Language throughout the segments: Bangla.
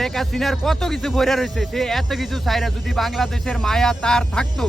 শেখ হাসিনার কত কিছু বইরা রয়েছে সে এত কিছু চাইরা যদি বাংলাদেশের মায়া তার থাকতো,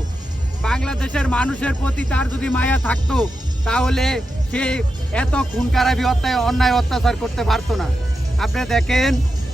বাংলাদেশের মানুষের প্রতি তার যদি মায়া থাকতো, তাহলে সে এত খুন খারাপি হত্যায় অন্যায় অত্যাচার করতে পারতো না। আপনি দেখেন,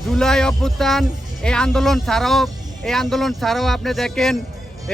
জুলাই অভ্যুত্থান, এই আন্দোলন ছাড়াও, এই আন্দোলন ছাড়াও আপনি দেখেন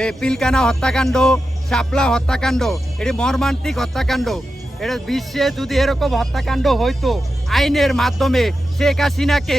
এই পিলকানা হত্যাকাণ্ড, শাপলা হত্যাকাণ্ড, এটি মর্মান্তিক হত্যাকাণ্ড। এটা বিশ্বে যদি এরকম হত্যাকাণ্ড হইতো, আইনের মাধ্যমে শেখ হাসিনাকে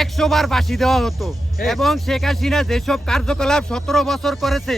একশো বার ফাঁসি দেওয়া হতো। এবং শেখ হাসিনা যেসব কার্যকলাপ সতেরো বছর করেছে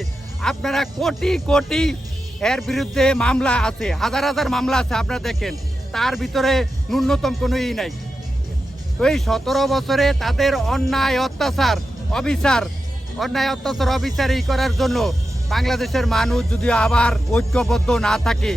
আপনারা কোটি কোটি এর বিরুদ্ধে মামলা আছে হাজার হাজার মামলা আছে আপনারা দেখেন। তার ভিতরে ন্যূনতম কোনো ই নাই। এই সতেরো বছরে তাদের অন্যায় অত্যাচার অবিচার অন্যায় অত্যাচার অবিচার ই করার জন্য বাংলাদেশের মানুষ যদি আবার ঐক্যবদ্ধ না থাকে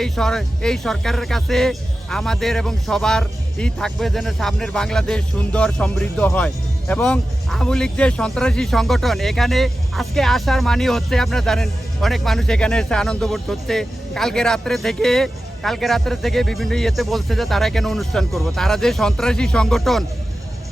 এই সর এই সরকারের কাছে আমাদের এবং সবার ই থাকবে যেন সামনের বাংলাদেশ সুন্দর, সমৃদ্ধ হয়। এবং আওয়ামী লীগ যে সন্ত্রাসী সংগঠন, এখানে আজকে আসার মানি হচ্ছে, আপনারা জানেন, অনেক মানুষ এখানে এসে আনন্দ বোধ করছে। কালকে রাত্রে থেকে, কালকে রাত্রে থেকে বিভিন্ন ইয়েতে বলছে যে তারা এখানে অনুষ্ঠান করব। তারা যে সন্ত্রাসী সংগঠন,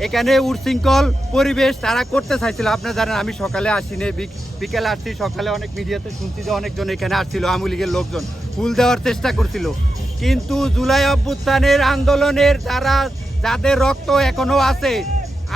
এখানে উচ্ছৃঙ্খল পরিবেশ তারা করতে চাইছিল। আপনারা জানেন, আমি সকালে আসিনি, বিক- বিকেলে আসছি, সকালে অনেক মিডিয়াতে শুনছি যে অনেকজন এখানে আসছিল, আওয়ামী লীগের লোকজন। ফুল দেওয়ার চেষ্টা করছিল। কিন্তু জুলাই অভ্যুত্থানের আন্দোলনের যারা যাদের রক্ত এখনও আছে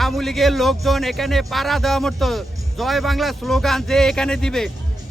আওয়ামী লীগের লোকজন এখানে পাড়া দেওয়া মতো জয় বাংলা স্লোগান যে এখানে দিবে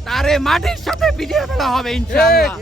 তারে মাটির সাথে পিটিয়ে ফেলা হবে ইনশাআল্লাহ।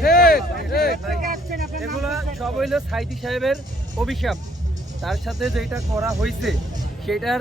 এগুলো সব হইল সাইদি সাহেবের অভিশাপ। তার সাথে যেটা করা হয়েছে সেটার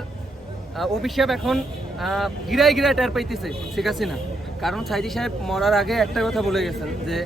অভিশাপ এখন গিরায় গিরায় টের পাইতেছে শেখ হাসিনা। কারণ সাইদি সাহেব মরার আগে একটা কথা বলে গেছেন যে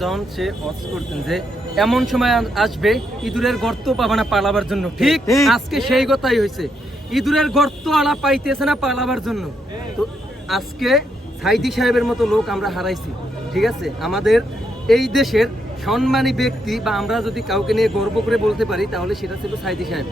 যখন সে অস করতেন যে এমন সময় আসবে ইঁদুরের গর্ত পাবে না পালাবার জন্য। ঠিক ঠিক। আজকে সেই কথাই হয়েছে। ইঁদুরের গর্ত আলা পাইতেছে না পালাবার জন্য। তো আজকে সাইদি সাহেবের মতো লোক আমরা হারাইছি। ঠিক আছে? আমাদের এই দেশের সম্মানী ব্যক্তি বা আমরা যদি কাউকে নিয়ে গর্ব করে বলতে পারি তাহলে সেটা ছিল সাইদি সাহেব।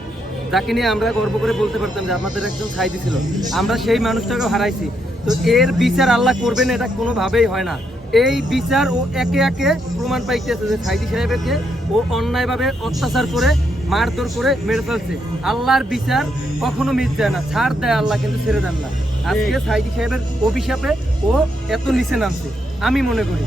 যাকে নিয়ে আমরা গর্ব করে বলতে পারতাম যে আমাদের একজন সাইদি ছিল। আমরা সেই মানুষটাকেও হারাইছি। তো এর বিচার আল্লাহ করবেন এটা কোনোভাবেই হয় না। এই বিচার ও একে একে প্রমাণ পাইতেছে যে সাইদি সাহেবকে ও অন্যায়ভাবে অত্যাচার করে মারধর করে মেরে ফেলছে। আল্লাহর বিচার কখনো মিট যায় না। ছাড় দেয় আল্লাহ কিন্তু ছেড়ে দেন না। আজকে সাইদি সাহেবের অভিশাপে ও এত নিচে নামছে। আমি মনে করি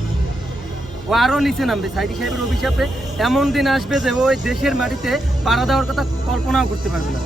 ও আরও নিচে নামবে। সাইদি সাহেবের অভিশাপে এমন দিন আসবে যে ওই দেশের মাটিতে পাড়া দেওয়ার কথা কল্পনাও করতে পারবে না।